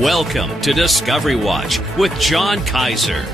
Welcome to Discovery Watch with John Kaiser.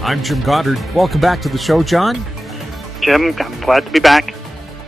I'm Jim Goddard. Welcome back to the show, John. Jim, I'm glad to be back.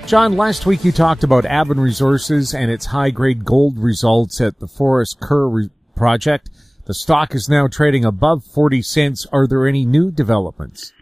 John, last week you talked about Aben Resources and its high grade gold results at the Forest Kerr re- project. The stock is now trading above 40 cents. Are there any new developments?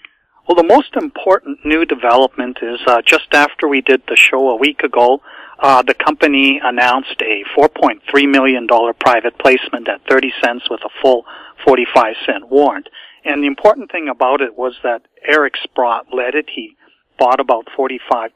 Well, the most important new development is uh, just after we did the show a week ago, uh, the company announced a $4.3 million private placement at 30 cents with a full 45 cent warrant. And the important thing about it was that Eric Sprott led it. He bought about 45%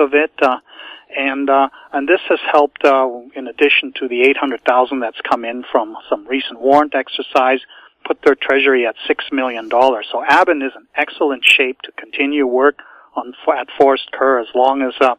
of it. Uh, and uh, and this has helped, uh, in addition to the 800,000 that's come in from some recent warrant exercise, put their treasury at six million dollars. So Aben is in excellent shape to continue work on at Forest Kerr as long as uh,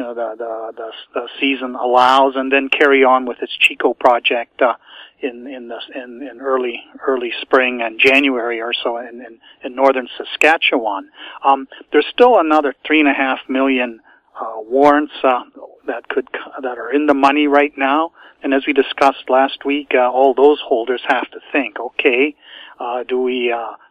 you know the, the the the season allows, and then carry on with its Chico project. Uh, in in the in, in early early spring and January or so in in, in northern Saskatchewan. Um, there's still another three and a half million uh, warrants uh, that could that are in the money right now. And as we discussed last week, uh, all those holders have to think: Okay, uh, do we uh,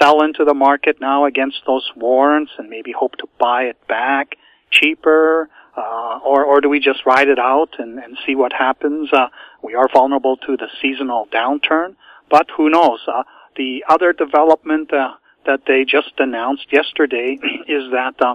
sell into the market now against those warrants and maybe hope to buy it back cheaper? Uh, or, or do we just ride it out and, and see what happens? Uh, we are vulnerable to the seasonal downturn, but who knows? Uh, the other development uh, that they just announced yesterday is that uh,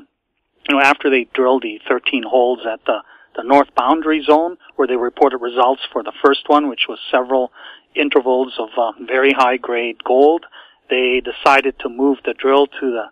you know after they drilled the 13 holes at the the north boundary zone, where they reported results for the first one, which was several intervals of uh, very high grade gold, they decided to move the drill to the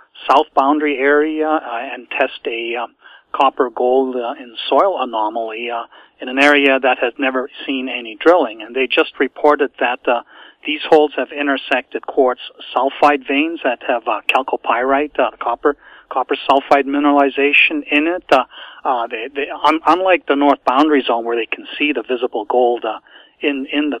south boundary area uh, and test a um, copper gold uh, in soil anomaly uh, in an area that has never seen any drilling. And they just reported that uh, these holes have intersected quartz sulfide veins that have uh, chalcopyrite, uh, copper copper sulfide mineralization in it. Uh, uh, they, they, un- unlike the north boundary zone where they can see the visible gold uh, in in the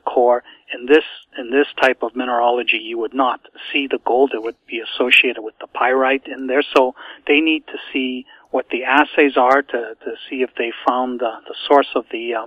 core, in this in this type of mineralogy, you would not see the gold. It would be associated with the pyrite in there. So they need to see what the assays are to, to see if they found the, the source of the uh,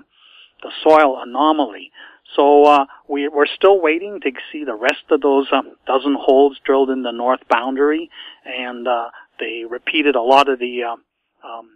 the soil anomaly. So uh, we, we're still waiting to see the rest of those um, dozen holes drilled in the north boundary, and uh, they repeated a lot of the um, um,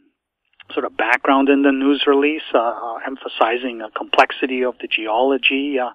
sort of background in the news release, uh, uh, emphasizing the complexity of the geology. Uh,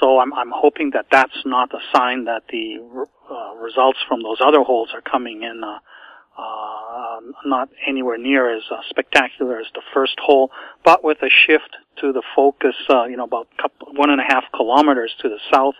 so I'm, I'm hoping that that's not a sign that the uh, results from those other holes are coming in uh, not anywhere near as uh, spectacular as the first hole, but with a shift to the focus, uh, you know, about couple, one and a half kilometers to the south.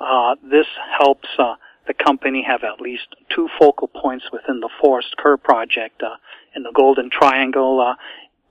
Uh, this helps uh, the company have at least two focal points within the Forest Kerr project uh, in the Golden Triangle, uh,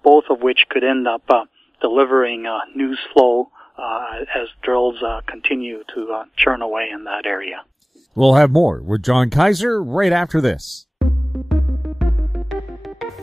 both of which could end up delivering news flow as drills continue to churn away in that area. We'll have more with John Kaiser right after this.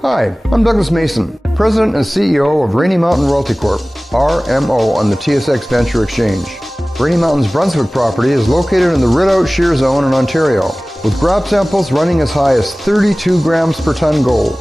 Hi, I'm Douglas Mason, President and CEO of Rainy Mountain Royalty Corp, RMO, on the TSX Venture Exchange. Rainy Mountain's Brunswick property is located in the Ridout Shear Zone in Ontario, with grab samples running as high as 32 grams per ton gold.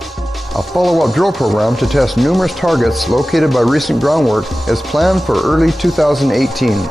A follow-up drill program to test numerous targets located by recent groundwork is planned for early 2018.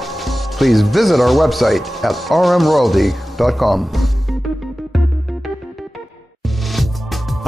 Please visit our website at rmroyalty.com.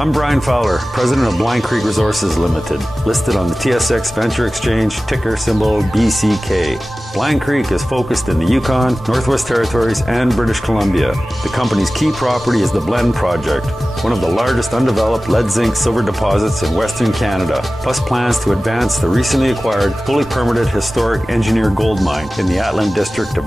I'm Brian Fowler, president of Blind Creek Resources Limited, listed on the TSX Venture Exchange, ticker symbol BCK. Blind Creek is focused in the Yukon, Northwest Territories, and British Columbia. The company's key property is the Blende Project, one of the largest undeveloped lead zinc silver deposits in Western Canada, plus plans to advance the recently acquired, fully permitted historic engineer gold mine in the Atlin district of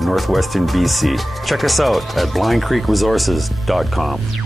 northwestern BC. Check us out at blindcreekresources.com.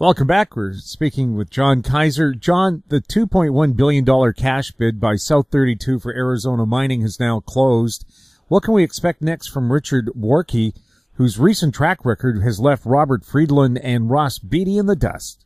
Welcome back. We're speaking with John Kaiser. John, the $2.1 billion cash bid by South 32 for Arizona mining has now closed. What can we expect next from Richard Warke, whose recent track record has left Robert Friedland and Ross Beatty in the dust?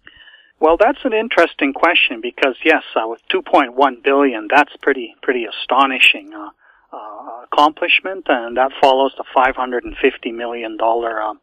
Well, that's an interesting question because yes, uh, with 2.1 billion, that's pretty pretty astonishing uh, uh, accomplishment, and that follows the 550 million dollar uh,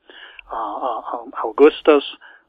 uh, Augusta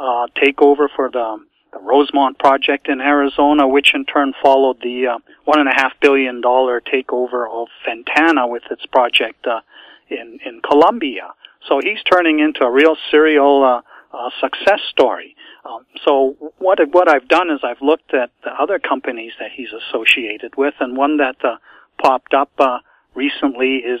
uh, takeover for the, the Rosemont project in Arizona, which in turn followed the uh, one and a half billion dollar takeover of Ventana with its project uh, in in Colombia. So he's turning into a real serial uh, uh, success story. Um, so what what I've done is I've looked at the other companies that he's associated with, and one that uh, popped up uh, recently is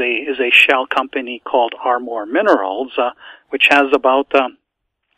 a is a shell company called Armor Minerals, uh, which has about um,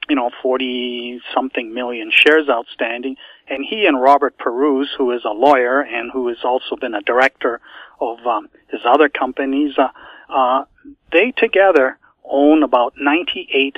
you know forty something million shares outstanding. And he and Robert Pirooz, who is a lawyer and who has also been a director of um, his other companies, uh, uh, they together own about 98%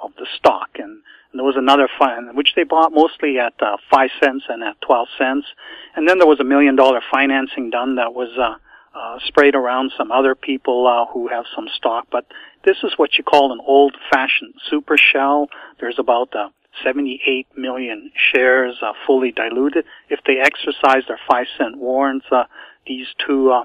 of the stock. And, and there was another fund, which they bought mostly at uh, 5 cents and at 12 cents. And then there was a million dollar financing done that was uh, uh, sprayed around some other people uh, who have some stock. But this is what you call an old fashioned super shell. There's about uh, 78 million shares uh, fully diluted. If they exercise their 5 cent warrants, uh, these two uh,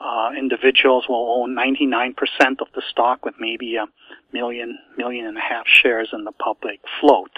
uh, individuals will own 99% of the stock with maybe a million, million and a half shares in the public float.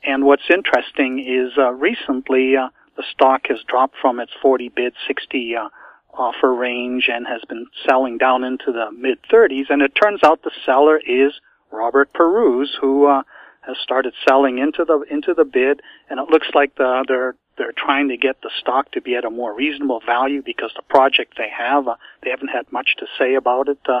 And what's interesting is uh, recently the stock has dropped from its 40 bid, 60 uh, offer range and has been selling down into the mid 30s. And it turns out the seller is Robert Pirooz, who uh, has started selling into the into the bid, and it looks like the, they're they're trying to get the stock to be at a more reasonable value because the project they have, uh, they haven't had much to say about it. Uh,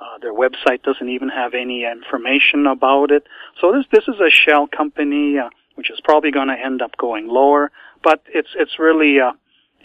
uh, their website doesn't even have any information about it. So this this is a shell company uh, which is probably going to end up going lower, but it's it's really uh,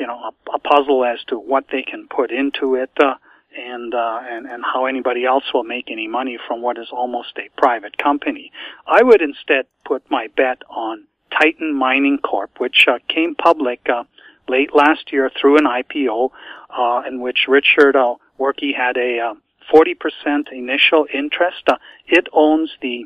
you know a, a puzzle as to what they can put into it. Uh, and, uh, and and how anybody else will make any money from what is almost a private company. I would instead put my bet on Titan Mining Corp, which uh, came public uh, late last year through an IPO, uh, in which Richard uh, Warke had a 40% uh, initial interest. Uh, it owns the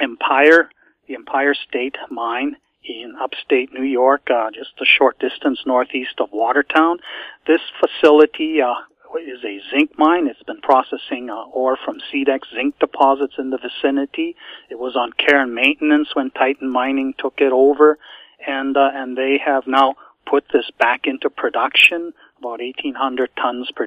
Empire, the Empire State Mine in upstate New York, uh, just a short distance northeast of Watertown. This facility uh, is a zinc mine. It's been processing uh, ore from SEDEX zinc deposits in the vicinity. It was on care and maintenance when Titan Mining took it over, and uh, and they have now put this back into production, about 1,800 tons per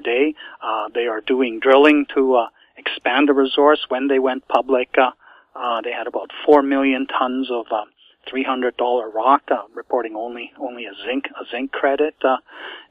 day. Uh, they are doing drilling to uh, expand the resource. When they went public, they had about 4 million tons of uh, $300 rock, uh, reporting only only a zinc a zinc credit, uh,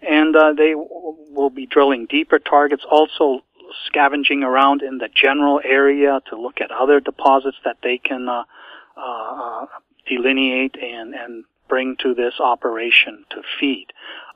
and uh, they w- will be drilling deeper targets, also scavenging around in the general area to look at other deposits that they can uh, uh, delineate and and bring to this operation to feed.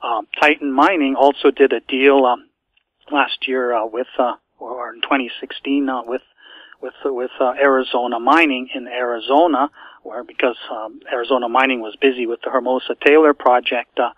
Um, Titan Mining also did a deal um, last year uh, with uh, or in 2016 uh, with with with uh, Arizona Mining in Arizona, where because um, Arizona Mining was busy with the Hermosa Taylor project, uh,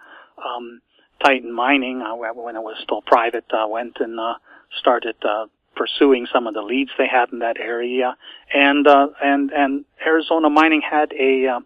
um, Titan Mining, uh, when it was still private, uh, went and uh, started uh, pursuing some of the leads they had in that area, and uh, and and Arizona Mining had a uh,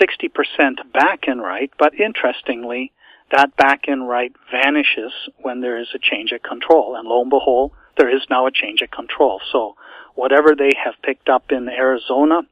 60% back-in right, but interestingly, that back-in right vanishes when there is a change of control, and lo and behold, there is now a change of control. So whatever they have picked up in Arizona,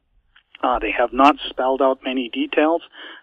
uh, they have not spelled out many details,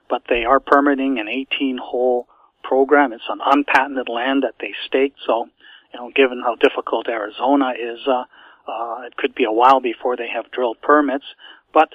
but they are permitting an 18-hole program. It's on unpatented land that they staked, so you know, given how difficult Arizona is, uh, uh, it could be a while before they have drill permits. But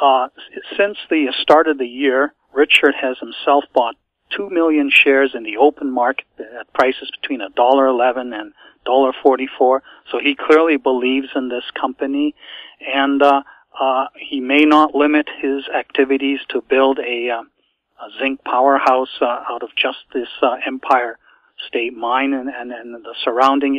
uh, since the start of the year, Richard has himself bought two million shares in the open market at prices between a dollar eleven and dollar forty four. So he clearly believes in this company, and uh, uh, he may not limit his activities to build a, uh, a zinc powerhouse uh, out of just this uh, Empire State Mine and, and, and the surrounding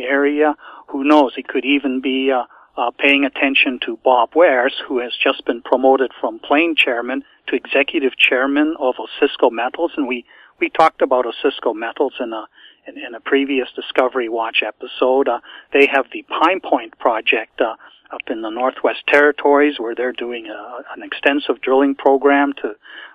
area. Who knows? He could even be uh, uh, paying attention to Bob Wares, who has just been promoted from plain chairman to executive chairman of Osisko Metals, and we we talked about Osisko Metals in a in, in a previous Discovery Watch episode. Uh, they have the Pine Point project uh, up in the Northwest Territories, where they're doing a, an extensive drilling program to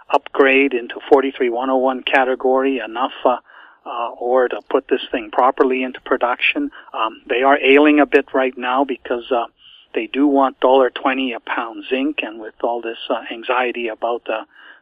upgrade into 43101 category enough. Uh, uh, or to put this thing properly into production. Um, they are ailing a bit right now because uh, they do want dollar twenty a pound zinc, and with all this uh, anxiety about the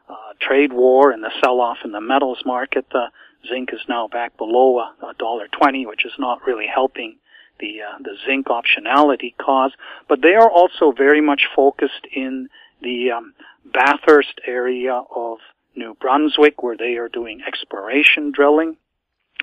uh, trade war and the sell-off in the metals market, the zinc is now back below a dollar twenty, which is not really helping the uh, the zinc optionality cause. But they are also very much focused in the um, Bathurst area of New Brunswick, where they are doing exploration drilling,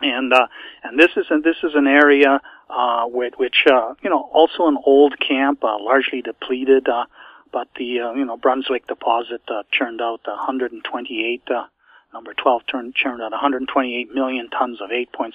and uh, and this is and this is an area uh, which, which uh, you know also an old camp, uh, largely depleted. Uh, but the uh, you know Brunswick deposit uh, churned out 128 uh, number 12 turned, churned out 128 million tons of 8.6%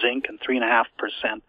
zinc and 3.5%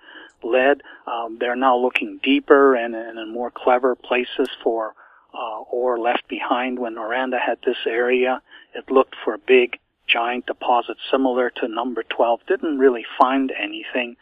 lead. Um, they're now looking deeper and, and in more clever places for uh, ore left behind. When Noranda had this area, it looked for big, giant deposits similar to number 12. Didn't really find anything.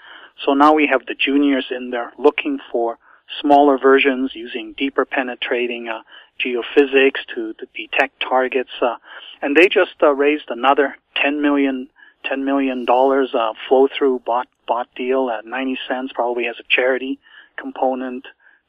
So now we have the juniors in there looking for smaller versions using deeper penetrating uh, geophysics to, to, detect targets. Uh, and they just uh, raised another 10 million, 10 million dollars uh, flow through bought bought deal at 90 cents, probably has a charity component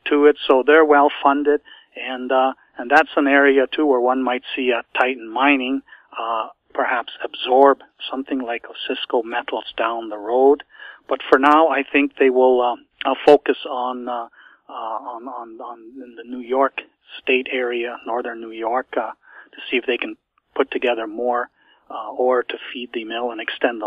to it. So they're well funded, and uh, and that's an area too where one might see a Titan Mining uh, perhaps absorb something like Osisko Metals down the road. But for now, I think they will uh, focus on, uh, uh, on on on in the New York State area, northern New York, uh, to see if they can put together more uh, or to feed the mill and extend the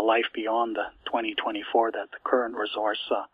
life beyond the 2024 that the current resource uh,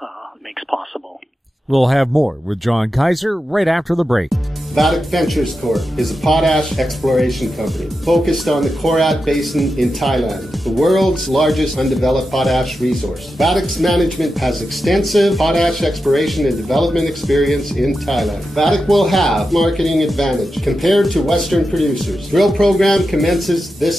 uh, makes possible. We'll have more with John Kaiser right after the break. Vatic Ventures Corp is a potash exploration company focused on the Korat Basin in Thailand, the world's largest undeveloped potash resource. Vatic's management has extensive potash exploration and development experience in Thailand. Vatic will have marketing advantage compared to Western producers. Drill program commences this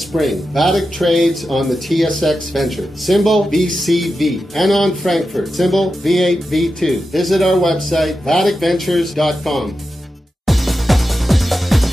spring. Vatic trades on the TSX Venture, symbol VCV, and on Frankfurt, symbol V8V2. Visit our website, vaticventures.com.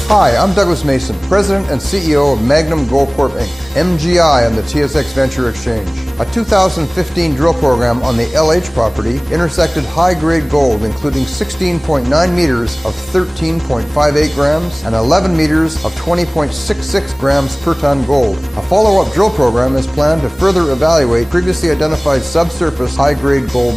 Hi, I'm Douglas Mason, President and CEO of Magnum Gold Corp Inc., MGI on the TSX Venture Exchange. A 2015 drill program on the LH property intersected high-grade gold including 16.9 meters of 13.58 grams and 11 meters of 20.66 grams per ton gold. A follow-up drill program is planned to further evaluate previously identified subsurface high-grade gold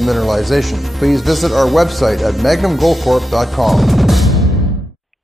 mineralization. Please visit our website at magnumgoldcorp.com.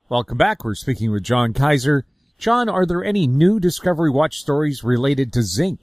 Welcome back. We're speaking with John Kaiser. John, are there any new Discovery Watch stories related to zinc?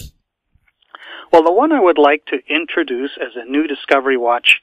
Well, the one I would like to introduce as a new Discovery Watch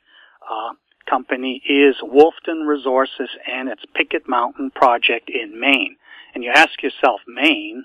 uh, company is Wolfden Resources and its Pickett Mountain project in Maine. And you ask yourself, Maine,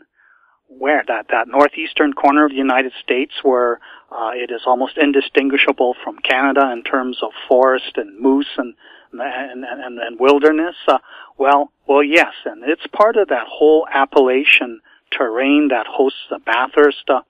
where that that northeastern corner of the United States, where uh, it is almost indistinguishable from Canada in terms of forest and moose and and, and, and wilderness? Uh, well, well, yes, and it's part of that whole Appalachian terrain that hosts the Bathurst uh,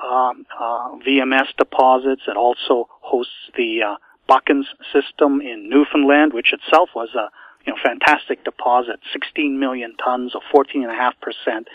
um, uh, VMS deposits. It also hosts the uh, Buchans system in Newfoundland, which itself was a you know fantastic deposit, 16 million tons of 14.5 percent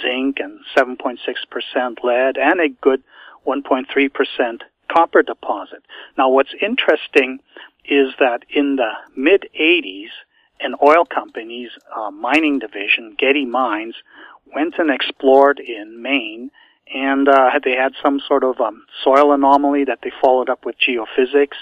zinc and 7.6 percent lead, and a good 1.3 percent copper deposit. Now, what's interesting is that in the mid 80s, an oil company's uh, mining division, Getty Mines, went and explored in Maine, and uh, they had some sort of um, soil anomaly that they followed up with geophysics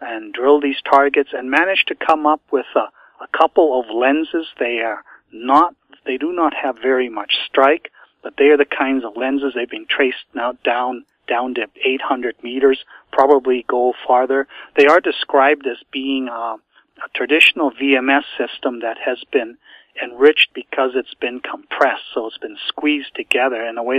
and drilled these targets and managed to come up with a, a couple of lenses. They are not, they do not have very much strike, but they are the kinds of lenses they've been traced now down down to 800 meters, probably go farther. They are described as being uh, a traditional VMS system that has been enriched because it's been compressed, so it's been squeezed together in a way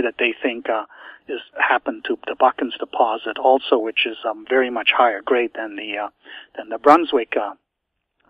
that they think uh, is happened to the Buchans deposit, also, which is um, very much higher grade than the uh, than the Brunswick uh,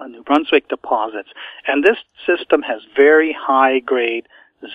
uh, New Brunswick deposits. And this system has very high grade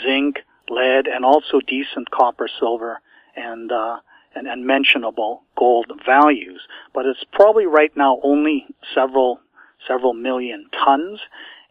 zinc, lead, and also decent copper, silver, and uh, and, and mentionable gold values. But it's probably right now only several several million tons,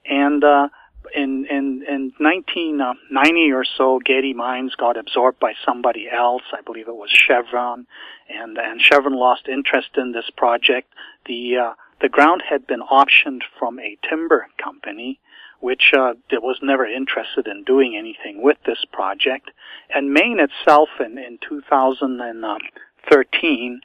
and uh, in in in 1990 or so, Getty Mines got absorbed by somebody else. I believe it was Chevron, and and Chevron lost interest in this project. The uh, the ground had been optioned from a timber company, which uh, was never interested in doing anything with this project. And Maine itself in, in 2013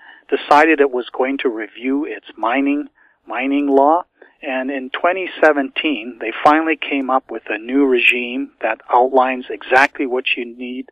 decided it was going to review its mining mining law. And in 2017, they finally came up with a new regime that outlines exactly what you need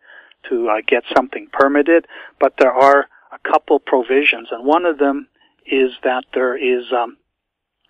to uh, get something permitted. But there are a couple provisions, and one of them is that there is um,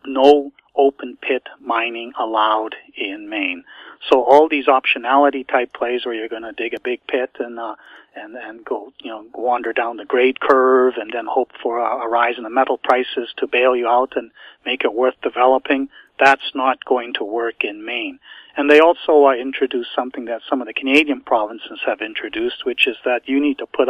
no open pit mining allowed in Maine. So all these optionality type plays where you're going to dig a big pit and uh, and and go you know wander down the grade curve and then hope for a, a rise in the metal prices to bail you out and make it worth developing. That's not going to work in Maine. And they also uh, introduced something that some of the Canadian provinces have introduced, which is that you need to put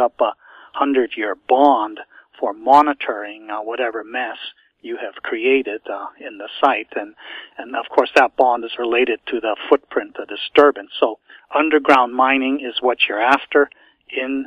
up a hundred year bond for monitoring uh, whatever mess you have created uh, in the site, and and of course that bond is related to the footprint, the disturbance. So underground mining is what you're after in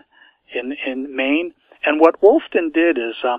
in in Maine, and what Wolfden did is uh,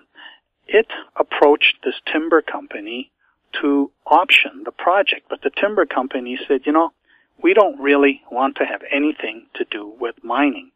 it approached this timber company to option the project, but the timber company said, you know, we don't really want to have anything to do with mining.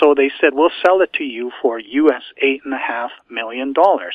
So they said, we'll sell it to you for US eight and a half million dollars.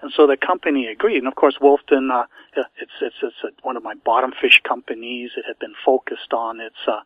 And so the company agreed. And of course, Wolfden, uh, it's, it's, it's a, one of my bottom fish companies. It had been focused on its, uh,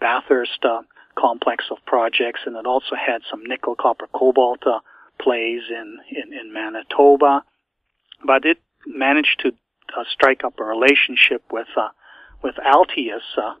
Bathurst, uh, complex of projects and it also had some nickel, copper, cobalt, uh, plays in, in, in Manitoba. But it managed to uh, strike up a relationship with, uh, with Altius, uh,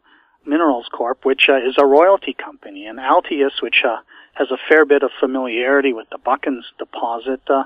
Minerals Corp, which uh, is a royalty company. And Altius, which uh, has a fair bit of familiarity with the Buchans deposit, uh,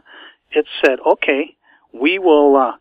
it said, okay, we will uh,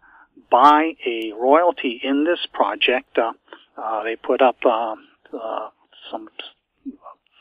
buy a royalty in this project. Uh, uh, they put up uh, uh, some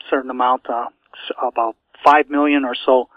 certain amount, uh, about five million or so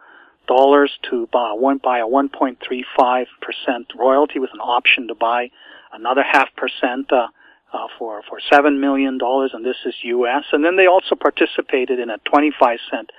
dollars to buy, one, buy a 1.35 percent royalty with an option to buy another half percent. For for seven million dollars, and this is U.S. And then they also participated in a 25 cent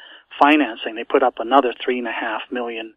financing. They put up another three and a half million dollars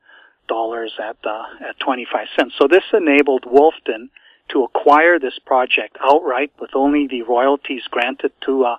at uh, at 25 cents. So this enabled Wolfden to acquire this project outright with only the royalties granted to uh,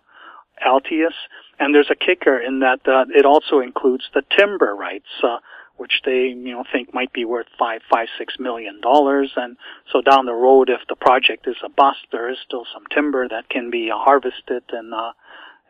Altius. And there's a kicker in that uh, it also includes the timber rights, uh, which they you know think might be worth five, five, six million dollars. And so down the road, if the project is a bust, there is still some timber that can be harvested and uh,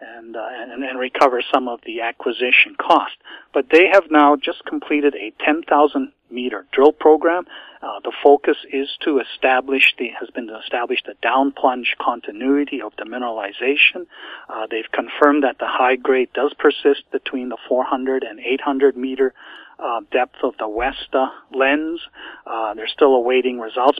and, uh, and, and recover some of the acquisition cost. But they have now just completed a 10,000 meter drill program. Uh, the focus is to establish the has been established a down plunge continuity of the mineralization. Uh, they've confirmed that the high grade does persist between the 400 and 800 meter uh, depth of the west uh, lens. Uh, they're still awaiting results,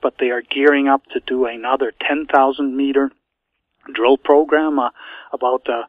but they are gearing up to do another 10,000 meter drill program. Uh, about uh,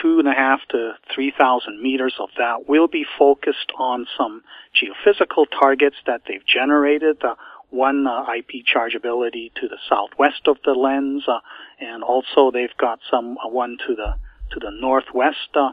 two and a half to three thousand meters of that will be focused on some geophysical targets that they've generated. Uh, one uh, IP chargeability to the southwest of the lens, uh, and also they've got some uh, one to the to the northwest. Uh,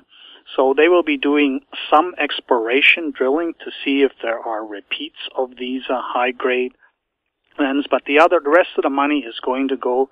so they will be doing some exploration drilling to see if there are repeats of these uh, high grade lens. But the other, the rest of the money is going to go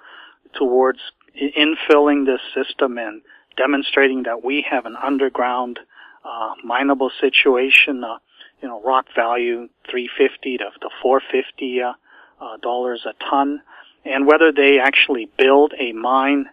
towards infilling this system and demonstrating that we have an underground uh, mineable situation. Uh, you know, rock value 350 to, to 450 uh, uh, dollars a ton, and whether they actually build a mine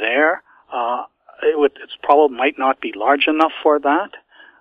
there, uh, it would it's probably might not be large enough for that.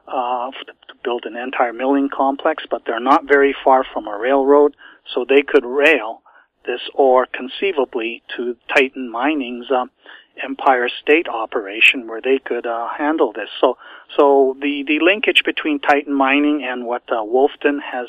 Uh, to build an entire milling complex, but they're not very far from a railroad, so they could rail this ore conceivably to Titan Mining's uh, Empire State operation where they could uh, handle this. So, so the the linkage between Titan Mining and what uh, Wolfden has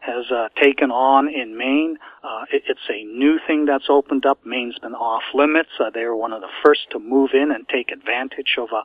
has uh, taken on in Maine, uh, it, it's a new thing that's opened up. Maine's been off limits. Uh, they were one of the first to move in and take advantage of a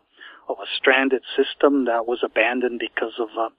of a stranded system that was abandoned because of uh,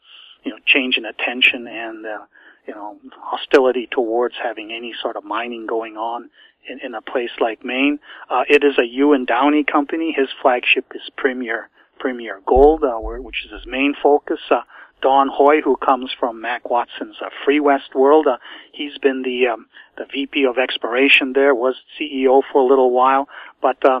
you know change in attention and uh, you know hostility towards having any sort of mining going on in, in a place like Maine. Uh, it is a Ewan Downie company. His flagship is Premier Premier Gold, uh, which is his main focus. Uh, Don Hoy, who comes from Mac Watson's uh, Free West World. Uh, he's been the um, the VP of exploration there, was CEO for a little while, but uh,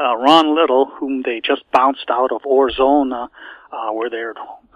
uh, Ron Little, whom they just bounced out of Orezone, uh, where they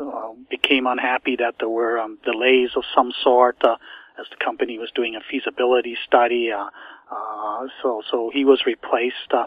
uh, became unhappy that there were um, delays of some sort uh, as the company was doing a feasibility study. Uh, uh, so so he was replaced, uh,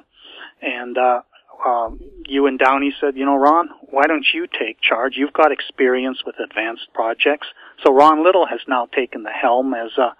and uh, um, Ewan Downie said, you know, Ron, why don't you take charge? You've got experience with advanced projects. So Ron Little has now taken the helm as a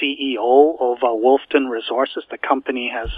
CEO of uh, Wolfden Resources. The company has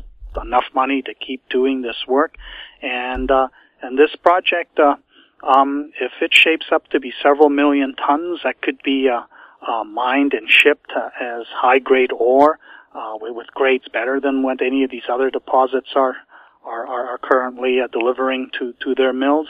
enough money to keep doing this work, and uh, and this project, uh, um, if it shapes up to be several million tons, that could be uh, uh, mined and shipped uh, as high grade ore uh, with grades better than what any of these other deposits are are, are currently uh, delivering to, to their mills.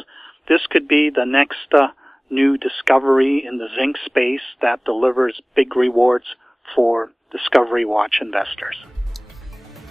This could be the next uh, new discovery in the zinc space that delivers big rewards for Discovery Watch investors.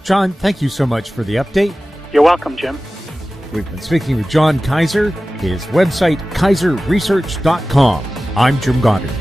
John, thank you so much for the update. You're welcome, Jim. We've been speaking with John Kaiser, his website, kaiserresearch.com. I'm Jim Goddard.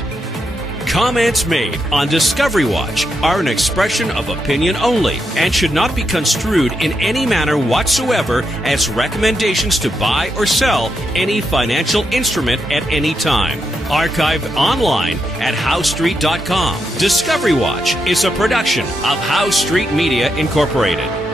Comments made on Discovery Watch are an expression of opinion only and should not be construed in any manner whatsoever as recommendations to buy or sell any financial instrument at any time. Archived online at HoweStreet.com. Discovery Watch is a production of HoweStreet Media Incorporated.